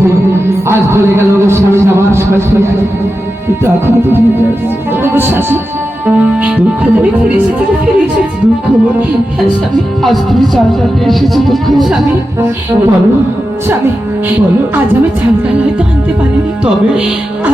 আজ বলে গেল গো স্বামী আমার হয়ে কিন্তু এখন তো ফিরে আসছে। ওগো স্বামী দুঃখ হ্যাঁ, আজ তুমি চার চারটে এসেছ দুঃখ স্বামী। বলো। স্বামী বলো। আজ আমি চালটা হয়তো আনতে পারিনি। তবে?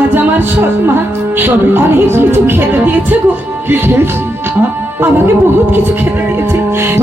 আজ আমার সৎ মা তবে? অনেক কিছু খেতে দিয়েছে গো। কি খেয়েছি? হ্যাঁ? আমাকে বহুত কিছু খেতে দিয়েছে।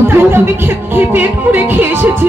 তাই আমি খে- খেয়ে পেট পুড়ে খেয়ে এসেছি।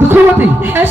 দুঃখবতী? হ্যাঁ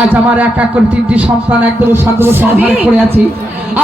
আজ আমার এক এক করে তিনটি সন্তান একদম শান্ত স্বামী। করে আছি।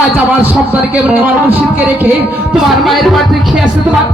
আজ আমার সন্তানকে এবং আমার মুর্শিদকে রেখে তোমার মায়ের বাড়িতে খেয়ে আসতে তোমার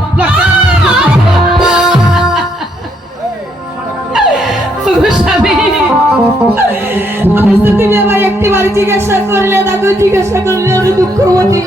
তুমি আমায় একটিবার জিজ্ঞাসা করলে গো জিজ্ঞাসা করলে আমি দুঃখবতী।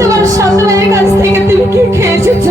তোমার সন্তানের কাছ থেকে তুমি কি খেয়ে এসেছ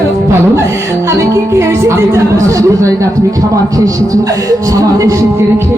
আমি কি খেয়ে এসেছি আমি জানো তোমার স্বামী? শুরু জানি না তুমি খাবার খেয়ে এসেছ। আমার রেখে।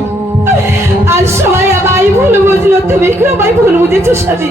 আর সবাই আমায় ভুল বুঝলো তুমি আমায় ভুল বুঝেছ স্বামী?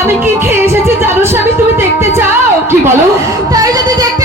আমি কি খেয়ে এসেছি জানো স্বামী? তুমি দেখতে চাও? কি বলো? তাই যদি দেখতে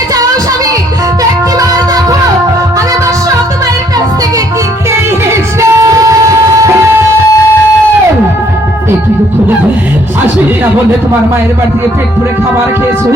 না বললে তোমার মায়ের বাড়ি থেকে পেট ভরে খাবার খেয়েছো?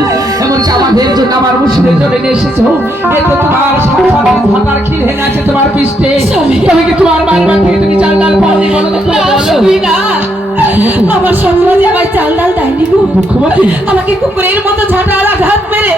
এমনকি আমাদের জন্য আমার মুর্শিদের জন্য নিয়ে এসেছ? এই তো তোমার সাথে ভাতার ক্ষীর হেনে আছে তোমার পৃষ্ঠে। তবে কি তোমার মায়ের বাড়ি থেকে তুমি চাল ডাল পাওনি বলো তো না। আমার সন্তান আমায় চাল ডাল দেয়নি গো। আমাকে কুকুরের মতো ঝাঁটার আঘাত মেরে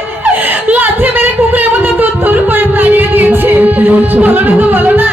লাথি মেরে কুকুরের মতো দুধ দূর করে তাড়িয়ে দিয়েছে। বলো না গো বলো না।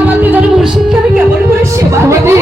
আমাকে যেন মুর্শিদকে আমি কেমন করে সেবা দেবো?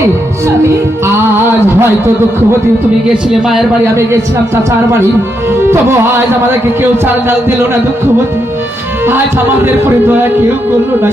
স্বামী। হয়তো দুঃখবতী তুমি গেছিলে, মায়ের বাড়ি আমি গেছিলাম চাচার বাড়ি। তবু আজ আমাদেরকে কেউ চাল ডাল দিল না দুঃখবতী আজ আমাদের পরে দয়া কেউ করল না।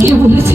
কে বলেছে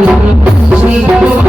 আজকে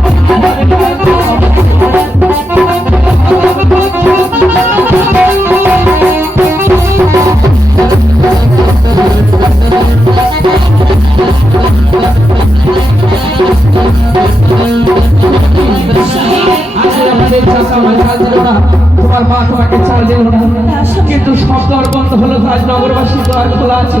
না তোমার মা তোমাকে দিল না। কিন্তু সব দর বন্ধ হলো আজ নগরবাসী তো খোলা আছে